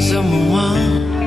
怎么忘？